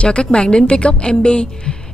Chào các bạn đến với Cốc MB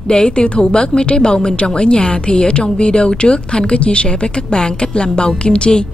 Để tiêu thụ bớt mấy trái bầu mình trồng ở nhà thì ở trong video trước Thanh có chia sẻ với các bạn cách làm bầu kim chi.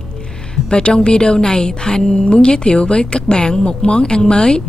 Và trong video này Thanh muốn giới thiệu với các bạn một món ăn mới.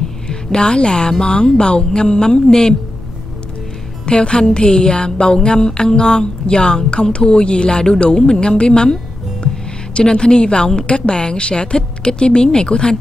Đó là món bầu ngâm mắm nêm. Theo Thanh thì à, bầu ngâm ăn ngon, giòn, không thua gì là đu đủ mình ngâm với mắm. Cho nên Thanh hy vọng các bạn sẽ thích cách chế biến này của Thanh.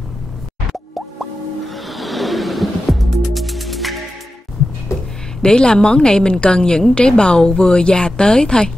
Để làm món này mình cần những trái bầu vừa già tới thôi.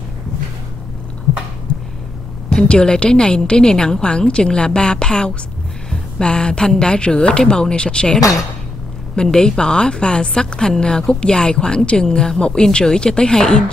Thanh chừa lại trái này, trái này nặng khoảng chừng là 3 pounds. Và Thanh đã rửa trái bầu này sạch sẽ rồi. Mình để vỏ và sắc thành à, khúc dài khoảng chừng à, 1 inch rưỡi cho tới 2 inch.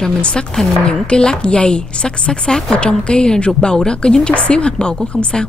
Rồi mình sắc thành những cái lát dày sắc sắc sát vào trong cái ruột bầu đó. Có dính chút xíu hạt bầu cũng không sao.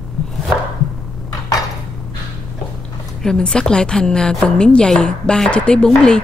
Rồi mình sắc lại thành à, từng miếng dày 3 cho tới 4 ly.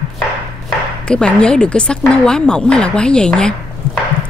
Các bạn nhớ đừng có sắc nó quá mỏng hay là quá dày nha.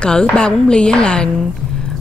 Cỡ 3 4 ly là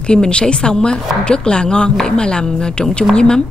khi mình sấy xong á rất là ngon để mà làm à, trộn chung với mắm.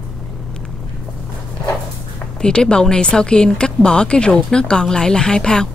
Thì trái bầu này sau khi cắt bỏ cái ruột nó còn lại là hai pound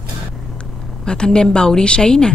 và thanh đem bầu đi sấy nè.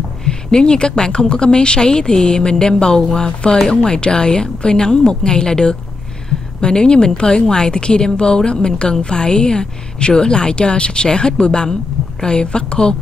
Nếu như các bạn không có cái máy sấy thì mình đem bầu à, phơi ở ngoài trời á, phơi nắng một ngày là được và nếu như mình phơi ngoài thì khi đem vô đó mình cần phải à, rửa lại cho sạch sẽ hết bụi bặm rồi vắt khô.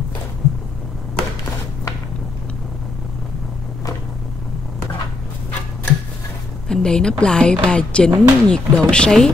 Anh đậy nắp lại và chỉnh nhiệt độ sấy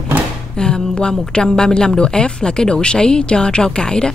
à, qua 135 độ F là cái độ sấy cho rau cải đó.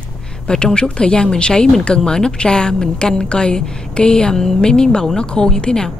Và trong suốt thời gian mình sấy mình cần mở nắp ra mình canh coi cái um, mấy miếng bầu nó khô như thế nào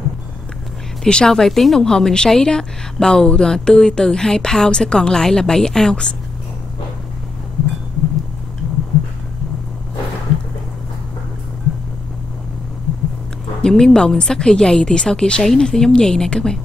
thì sau vài tiếng đồng hồ mình sấy đó, bầu ờ, tươi từ 2 pound sẽ còn lại là 7 ounce. Những miếng bầu mình sắc hơi dày thì sau khi sấy nó sẽ giống dày nè các bạn.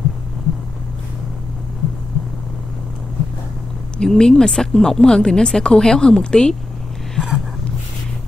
Những miếng mà sắc mỏng hơn thì nó sẽ khô héo hơn một tí.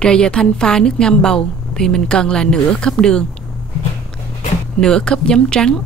Rồi giờ thanh pha nước ngâm bầu thì mình cần là nửa cốc đường. Nửa cốc giấm trắng.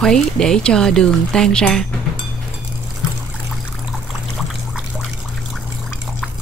Khuấy để cho đường tan ra.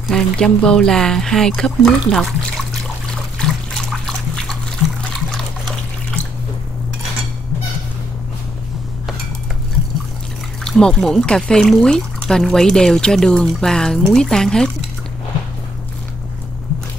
Làm chăm vô là hai cốc nước lọc. Một muỗng cà phê muối và quậy đều cho đường và muối tan hết.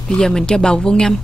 Bây giờ mình cho bầu vô ngâm.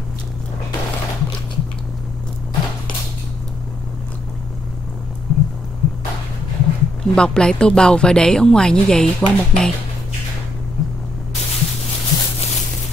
Bọc lại tô bầu và để ở ngoài như vậy qua một ngày.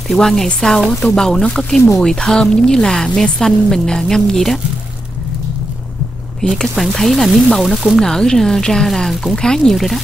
Thì qua ngày sau tô bầu nó có cái mùi thơm giống như là me xanh mình à, ngâm vậy đó. Thì các bạn thấy là miếng bầu nó cũng nở ra, là cũng khá nhiều rồi đó.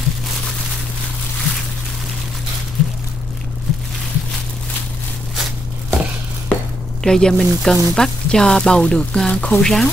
Rồi giờ mình cần vắt cho bầu được à, khô ráo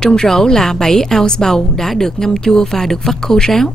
trong rổ là 7 ounce bầu đã được ngâm chua và được vắt khô ráo.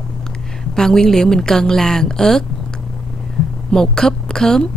Và nguyên liệu mình cần là ớt, một khớp khóm,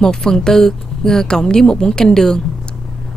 một phần tư ờ, cộng với một muỗng canh đường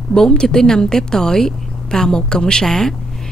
4 cho tới 5 tép tỏi và một cọng sả.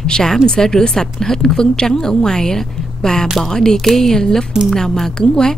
Sả mình sẽ rửa sạch hết phấn trắng ở ngoài và bỏ đi cái lớp nào mà cứng quá.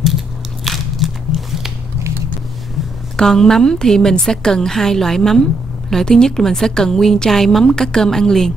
Còn mắm thì mình sẽ cần hai loại mắm loại thứ nhất là mình sẽ cần nguyên chai mắm cá cơm ăn liền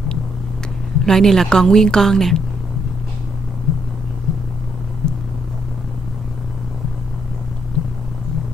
loại này là còn nguyên con nè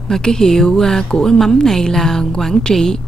và cái hiệu à, của mắm này là Quảng Trị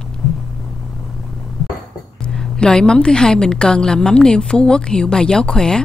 Loại mắm thứ hai mình cần là mắm nêm Phú Quốc, hiệu Bà Giáo Khỏe.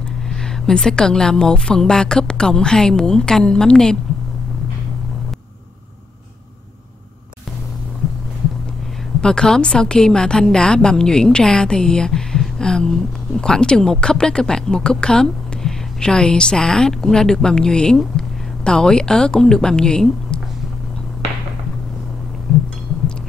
Mình sẽ cần là 1 phần 3 cup cộng 2 muỗng canh mắm nêm. Và khóm sau khi mà Thanh đã bầm nhuyễn ra thì um, khoảng chừng một cúp đó các bạn, một cúp khóm. Rồi xả cũng đã được bầm nhuyễn, tỏi, ớt cũng được bầm nhuyễn.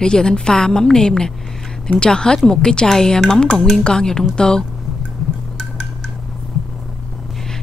bây giờ Thanh pha mắm nêm nè thanh cho hết một cái chai mắm còn nguyên con vào trong tô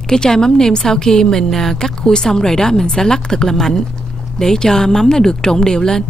Cái chai mắm nêm sau khi mình ờ, cắt khui xong rồi đó Mình sẽ lắc thật là mạnh Để cho mắm nó được trộn đều lên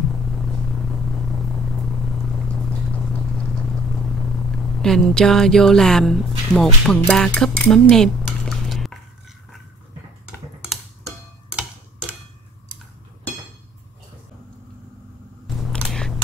Rồi cho vô làm 1 phần 3 cup mắm nêm.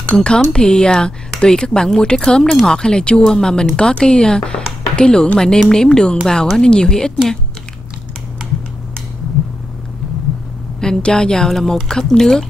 Còn khóm thì à, tùy các bạn mua trái khóm nó ngọt hay là chua mà mình có cái à, cái lượng mà nêm nếm đường vào á, nó nhiều hay ít nha. Nên cho vào là một cốc nước.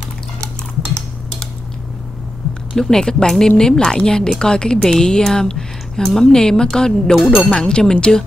Lúc này các bạn nêm nếm lại nha Để coi cái vị à, à, mắm nêm có đủ độ mặn cho mình chưa?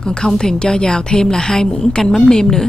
Còn không thì cho vào thêm là hai muỗng canh mắm nêm nữa.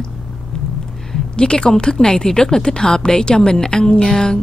Với cái công thức này thì rất là thích hợp để cho mình ăn à,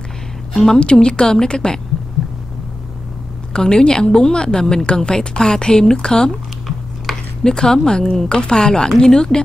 ăn mắm chung với cơm đó các bạn. Còn nếu như ăn bún á, là mình cần phải pha thêm nước khóm. Nước khóm mà có pha loãng với nước đó.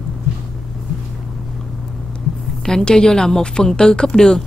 Rồi anh cho vô là một phần tư cốc đường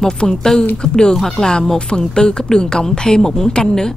một phần tư cốc đường hoặc là một phần tư cốc đường cộng thêm một muỗng canh nữa.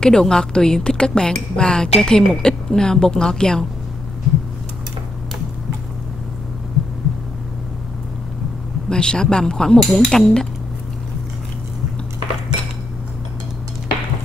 Cái độ ngọt tùy thích các bạn và cho thêm một ít à, bột ngọt vào. Và xả bằm khoảng một muỗng canh đó.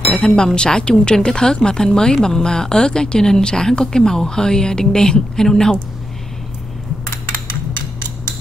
Tại thanh bằm xả chung trên cái thớt mà thanh mới bằm à, ớt á, cho nên xả có cái màu hơi à, đen đen hay nâu nâu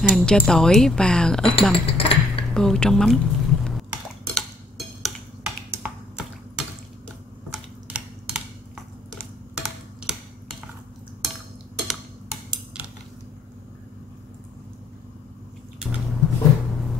làm cho tỏi và ớt bằm vô trong mắm.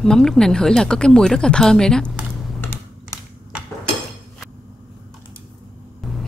Mắm lúc này hửi là có cái mùi rất là thơm đấy đó.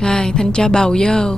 Rồi, thanh cho bầu vô.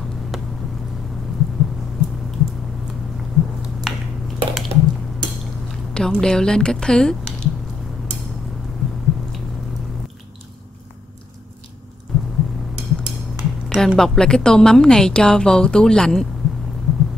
Trộn đều lên các thứ. Rồi mình bọc lại cái tô mắm này cho vào tủ lạnh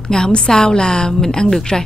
ngày hôm sau là mình ăn được rồi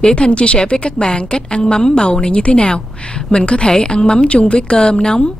để Thanh chia sẻ với các bạn cách ăn mắm bầu này như thế nào. Mình có thể ăn mắm chung với cơm nóng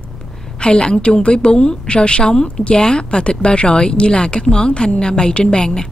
hay là ăn chung với bún, rau sống, giá và thịt ba rọi như là các món Thanh bày trên bàn nè.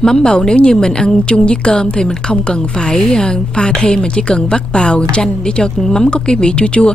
Mắm bầu. Nếu như mình ăn chung với cơm thì mình không cần phải ờ, pha thêm mà chỉ cần vắt vào chanh để cho mắm có cái vị chua chua.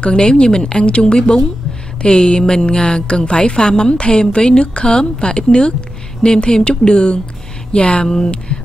Còn nếu như mình ăn chung với bún thì mình ờ, cần phải pha mắm thêm với nước khóm và ít nước, nêm thêm chút đường và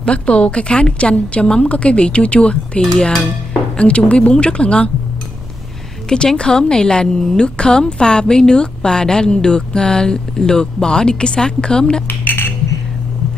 vắt vô khá khá nước chanh cho mắm có cái vị chua chua thì ờ, ăn chung với bún rất là ngon. Cái chén khóm này là nước khóm pha với nước và đã được lượt bỏ đi cái xác khóm đó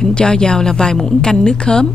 mình cho vào là vài muỗng canh nước khóm.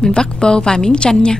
Mình vắt vô vài miếng chanh nha.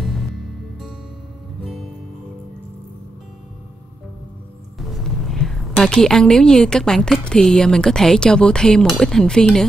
Và khi ăn, nếu như các bạn thích thì mình có thể cho vô thêm một ít hành phi nữa.